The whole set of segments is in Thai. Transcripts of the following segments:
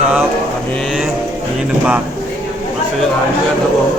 ครับวันนี้มีหนึ่งบาทมาซื้ออาหารเพื่อนครับผม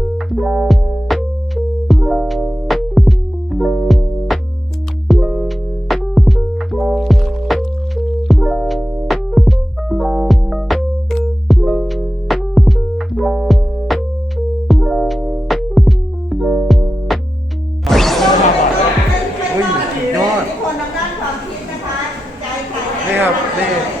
เฮ้ยสุดยอดคนทางด้านความคิดนะคะใจใครนี่ครับนี่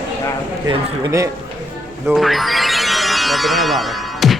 เห็นถือนี่ดูมันเป็นห้าบาท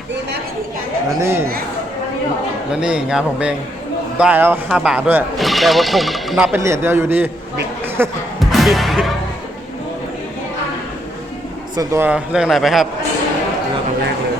ดีไหมวิธีการแล้วนี่แล้วนี่งานผมเองได้แล้ว5บาทด้วย แต่ว่าผมนับเป็นเหรียญเดียวอยู่ดีบิดบิดส่วนตัวเรื่องไหนไปครับเลือกคนแรกเลย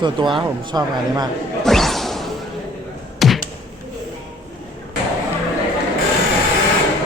ส่วนตัวผมชอบงานนี้มาก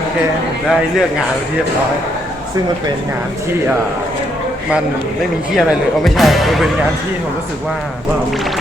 โอ เคผมได้เลือกงานไปที่เรียบร้อย ซึ่งมันเป็นงานที่เอ่อมันไม่มีที่อะไรเลยเอาไม่ใช่มันเป็นงานที่ผมรู้สึกว่าว่า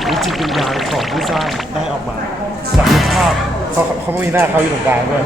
วิจิตรวิญญาณของผู้สร้างได้ออกมาสัมภาพเขาเขาไม่มีหน้าเขาอยู่ตรงกลางด้วย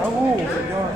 เอ้าสุดยอด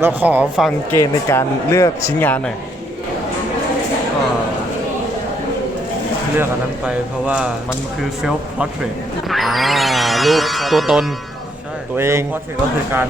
เราขอฟังเกณฑ์ในการเลือกชิ้นงานหน่อย ก็เลือกอันนั้นไปเพราะว่ามันคือ self portrait อ่ารูปตัวตนใช่ ตัวเอง self portrait ก็คือการ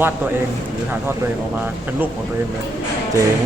วาดตัวเองหรือถ่ายทอดตัวเองออกมาเป็นรูปของตัวเองเลยเจ๋ง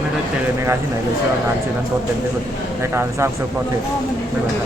ไม่ได้เจอในงานที่ไหนเลยเชื่อว่างานชิ้นนั้นโดดเด่นที่สุดในการสร้าง self portrait ไม่เหมือนใคร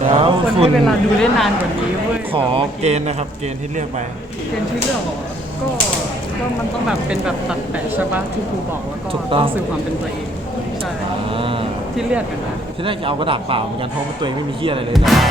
แล้วคนคุให้ณเวลาดูได้นานกว่านี้เว้ยขอเกณฑ์นะครับ เกณฑ์ที่เลือกไป เกณฑ์ที่เลือกเหรอก็ก็มันต้องแบบเป็นแบบตัดแปะใช่ปะที่ครูบอกแล้วก็ถูกต้องสื่อความเป็นตัวเองใช่ที่เลือกกันนะที่แรกจะเอากระดาษเปล่าเหมือนกันเพราะว่าตัวเองไม่มีที่อะไรเลยแต่ว่า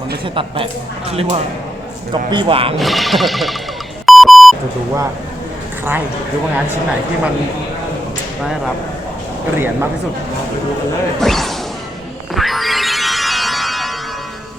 มันไม่ใช่ตัดแปะเรียกว่า ก๊อปปี้วางจะดูว่าใครหรือว่างานชิ้นไหนที่มันได้รับเหรียญมากที่สุดเราไปดูกันเลย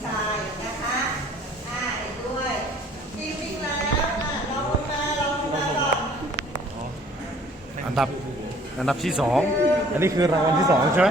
ทรายนะคะอ่าเห็นด้วยจริงๆแล้วอะลองลงมาลองลงมาก่อนอันดับอันดับที่สองอันนี้คือรางวัลที่สองใช่ไหม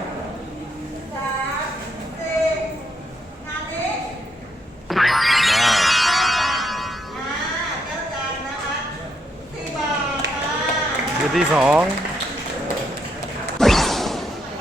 ที่สอง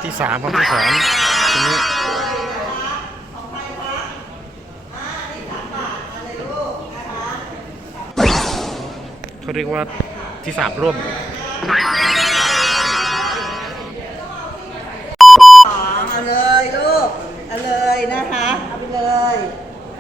ที่สามครับที่สามทีนี้เขาเรียกว่าที่สามร่วมสองเอาเลยลูกเอาเลยนะคะ เอาไปเลย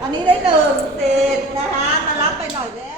อันนี้ได้หนึ่งสิบนะคะ มาลับไปหน่อยได้